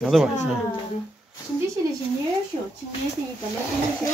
나도 맛있어. 신지신의 신예쇼, 신예신이 전에 신쇼,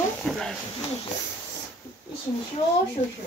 신쇼, 쇼쇼.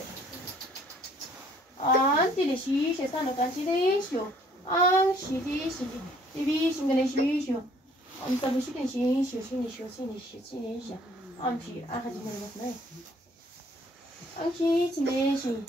안 딜의 시시 산의 간지의 쇼, 안 시디 시디, 디비 신간의 시쇼. 엄사부 시간 신쇼, 신쇼, 신쇼, 신쇼. 암시 아하지는 것네. 암시 진의 신.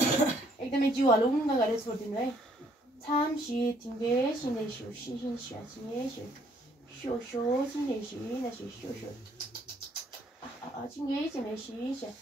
एकदमै जिउहरू उङ्ग गरेर छोडिदिनु है छाम सि तिङ्गे सिने सिउ सि सिन सिया चिने सिउ सिउ सिउ चिने सि न सि सिउ सिउ आ चिङ्गे चिने सि सिया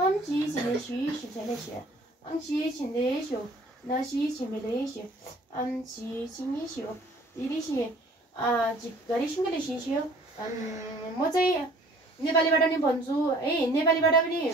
आम चि चिने सि सि चिने सिया आं चि चिने सिउ न सि चिमेले सिउ आम चि चिने सिउ दिदी सि झिक्करी सिङ्गले सि सिउ म चाहिँ नेपालीबाट नि भन्छु है नेपालीबाट पनि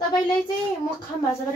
तपाईँलाई चाहिँ म खाम भाषाबाट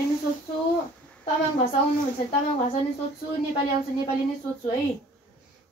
नि सोध्छु तामाङ भाषा आउनुहुन्छ भने तामाङ भाषा नै सोध्छु नेपाली आउँछ नेपाली नै सोध्छु है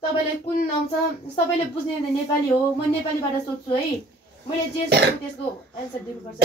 तपाईँलाई कुन आउँछ सबैले बुझ्ने त नेपाली हो म नेपालीबाट सोध्छु है मैले जे सोध्छु त्यसको एन्सर दिनुपर्छ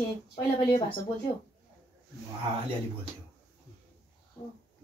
नि पहिला पहिला यो भाषा बोल्थ्यो अलिअलि बोल्थ्यो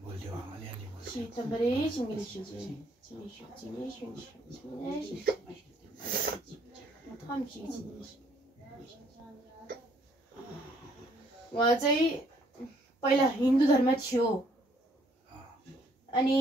बोल्थ्यो अलिअलि उहाँ चाहिँ पहिला हिन्दू धर्म थियो अनि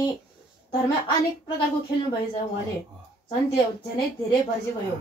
धर्म अनेक प्रकारको खेल्नु भएछ उहाँले झन् त्यो झनै धेरै वर्ष भयो।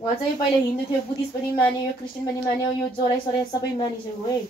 उहाँ चाहिँ पहिला हिन्दू थियो बुद्धिस्ट पनि मान्यो क्रिस्चियन पनि मान्यो यो सोराइ सबै मानिसक्यो है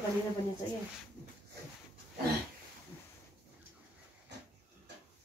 这个你那不你这样。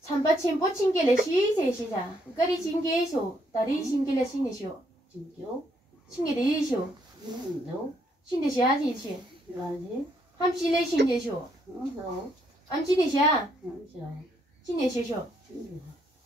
参亲不亲给了谁谁谁啥？个里亲给少，哪里亲给了亲的少？亲少，亲给的少。嗯，no。亲的啥子去？啥子？俺亲的亲的少。嗯，no。俺亲的啥？俺亲。亲的少少。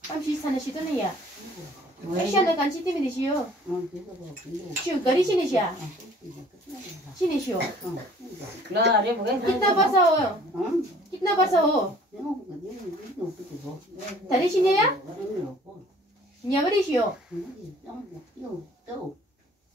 俺亲参的谁多呢呀？嗯。 액션을 같이 뛰면 되시오. 지금 거리 신으시야. 신으시오. 나 아래 뭐가 기타 봐서. 기타 봐서. 다리 신이야? 녀버리시오.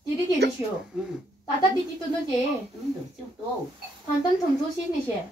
디디 되시오. 다다 디디 또 너게. 단단 점소 신으시.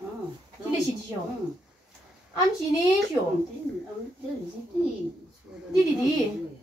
신으시지요. 암 신으시오. 디디디.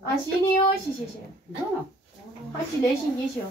거 아 신이요 시시시 하시 내 신이쇼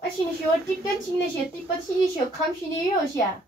아 신이쇼 뒷전 칭글레샤 뒷밭 신이쇼 감 신이요샤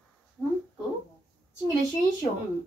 칭글레 신이쇼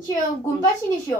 시어 군바 신이쇼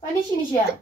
빨리 신이샤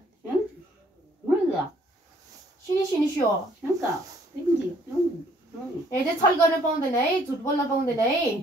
신이 신이쇼 ए छल गर्न पाउँदैन है झुट बोल्न पाउँदैन है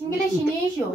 तिमीले सिनेस्यो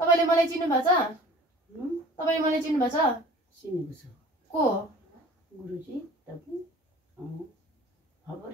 तपाईँले मलाई चिन्नु भएको छ तपाईँले मलाई चिन्नु भएको छ चिनेको छु को गुरुजी तपाईँ खबर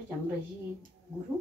गुरु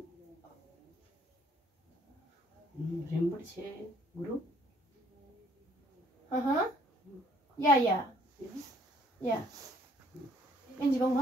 रेम्बड छे गुरु या या या एन्जी बंग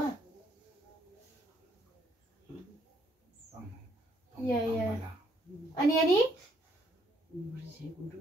गुरु छे गुरु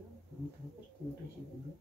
खबर गुरु छे गुरु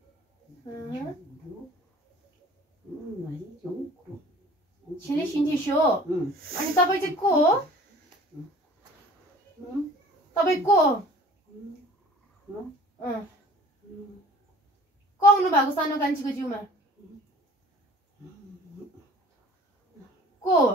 अहँ, गुरु भाइ जाउँ गुरु छिनै सिन्थिस्यो अँ, अनि तपाईँ चाहिँ को हो? तपाईँ को हो? को आउनु भएको सानो कान्छीको जिउमा? को हो?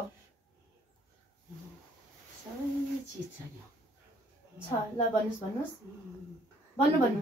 चिज छ यहाँ छ ल भन्नुहोस् भन्नुहोस्। भन्नु भन्नु।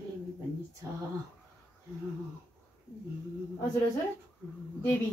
देवी भन्ने छ। हजुर हजुर। देवी।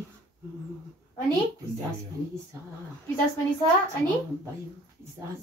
अनि? पिसास पनि छ। पिजास पनि छ अनि?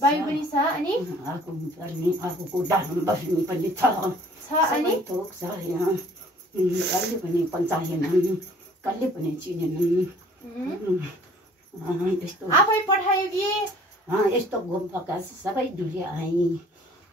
वायु पनि छ अनि? आगो पर्ने आगोको डाँडो बस्ने पनि छ। छ अनि? थोक छ यहाँ। कहिले पनि पञ्चाएनन् कहिले पनि चिनेनन्। आफै पठायो कि? यस्तो गोम्पाका सबै डुल्यो आएँ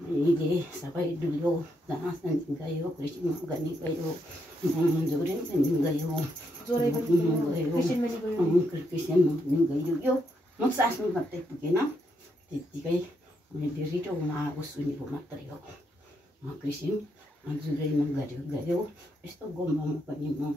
मैले सबै डुल्यो जहाँ पनि गयो कृष्ण पनि गयो जोरे पनि गयो जोरै पनि गयो क्रिस्चियन यो म सासु मात्रै पुगेन त्यत्तिकै मैले रिटाउन आएको सुनेको मात्रै हो। कृष्ण जुरैमा गऱ्यो गयो। यस्तो गोम्बामा पनि म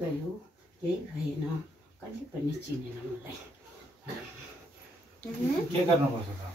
गयो। केही भएन। कहिले पनि चिनेन मलाई। के गर्नुपर्छ त?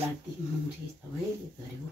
लाती मुन्डी सबैले गर्यो।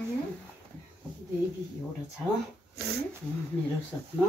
उम्, देवी एउटा छ। अँ, मेरो सपना।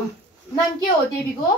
नाम के हो देवीको?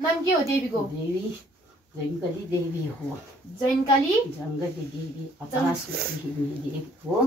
नाम के हो देवीको? देवी जङ्गली देवी हो। जैनकाली जङ्गली देवी हिँड्ने देवी हो।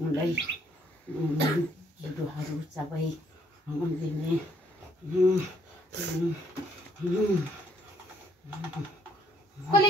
मलाई अँ, जुडोहरू सबै दिने कसले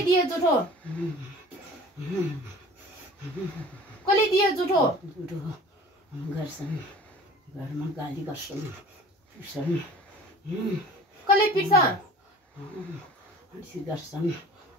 दियो जुठो? कसले दियो जुठो? जुडो गर्छन्। घरमा गाली गर्छन्। पिट्छन्। कसले पिट्छ गर्छन्।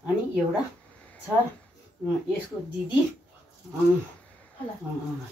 अनि एउटा छ यसको दिदी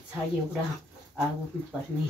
छ एउटा आगो पर्ने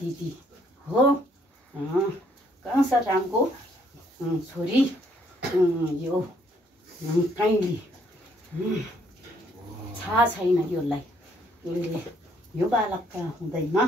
दिदी हो। अँ, काँसारामको अँ, छोरी यो अँ, थाहा छैन यसलाई यसले यो बालकका हुँदैमा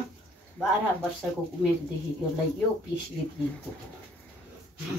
बाह्र वर्षको उमेरदेखि यसलाई यो पिसले दिएको हो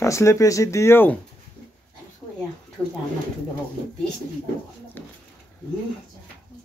कसले पेसी दियौ उसको यहाँ ठुलामा ठुलो हो यो पिस हो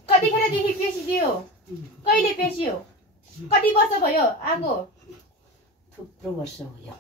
कतिखेरदेखि पेसिदियो कहिले पेसियो कति वर्ष भयो आएको थुप्रो वर्ष भयो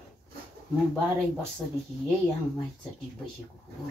म बाह्रै वर्षदेखि यही आमामा चटी बसेको हो।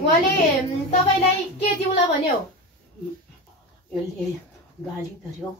उहाँले तपाईँलाई के दिउला भन्यो? यसले गाली गर्यो।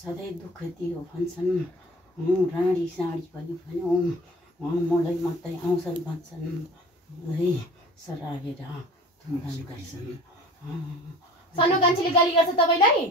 सधैँ दुःख दियो भन्छन्। राँडी साँडी पनि भन्यो। मलाई मात्रै आउँछन् भन्छन्। है सरागेर धुमधाम गर्छन्। सानो कान्छीले गाली गर्छ तपाईँलाई?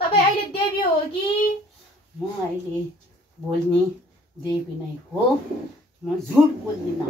तपाईँ अहिले देवी हो कि? म अहिले बोल्ने देवी नै हो। म झुट बोल्दिनँ।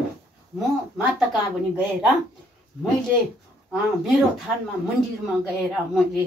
म माता कहाँ पनि गएर मैले मेरो थानमा मन्दिरमा गएर मैले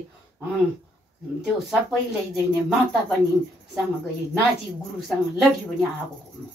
त्यो सबैले चाहिँ माता पनि सँग गएँ नाची गुरुसँग लडी पनि आएको हो म।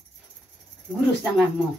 गुरुसँग म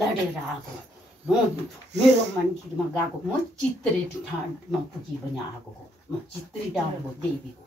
लडेर आएको म मेरो मन्दिरमा गएको म चित्रे ठाउँमा पुगी पनि आएको हो म चित्री डाँडाको देवी हो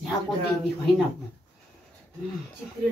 यहाँको देवी होइन म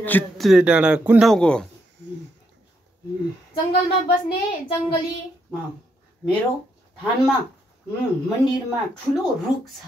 चित्रे डाँडा कुन ठाउँको जङ्गलमा बस्ने जङ्गली मेरो थानमा मन्दिरमा ठुलो रुख छ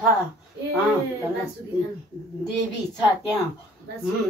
देवी छ त्यहाँ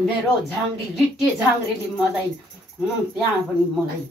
मेरो झाङ्री रिट्टे झाङ्रीले मलाई त्यहाँ पनि मलाई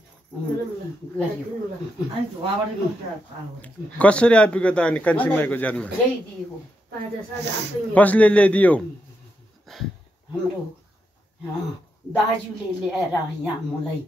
कसरी आइपुग्यो त अनि कान्छीमाईको जन्म? कसले ल्याइदियो? हाम्रो दाजुले ल्याएर यहाँ मलाई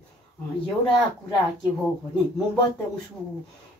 एउटा कुरा के हो भने म बताउँछु।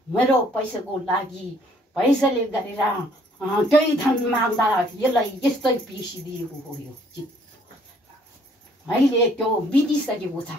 मेरो पैसाको लागि पैसाले गरेर केही धन माग्दा यसलाई यस्तै पिसिदिएको हो यो अहिले त्यो बितिसकेको छ।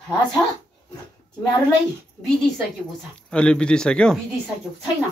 थाहा छ? तिमीहरूलाई बितिसकेको छ। अहिले बितिसक्यो बितिसकेको छैन।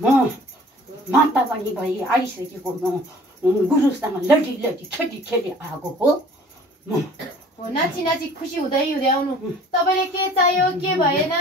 म माता पनि भई आइसकेको म गुरुसँग लडी लडी खेली खेली आएको हो। म हो नाची नाची खुसी हुँदै हुँदै आउनु। तपाईँले के चाहियो के भएन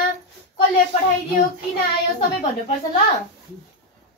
कसले पठाइदियो किन आयो सबै भन्नुपर्छ ल।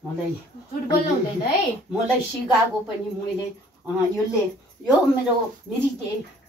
मलाई झुट बोल्नु हुँदैन है। मलाई सिकाएको पनि मैले यसले यो मेरो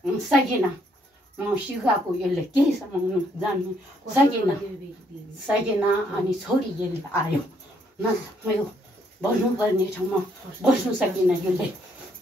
उम्, सकेन। सिकाएको यसले केहीसम्म जान्नु सकेन। सकेन अनि छोरी यसले आयो। न म यो भन्नुपर्ने ठाउँमा बस्नु सकेन यसले।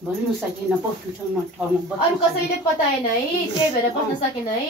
भन्नु सकेन बस्नु ठाउँमा ठाउँमा अरू कसैले बताएन है? त्यही भएर बस्न सकेन है?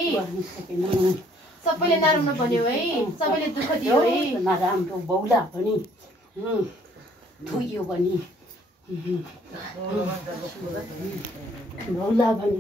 सकेन। सबैले नराम्रो भन्यो है? सबैले दुःख दियो है? नराम्रो बौला पनि। थुइयो उम्, बौला पनि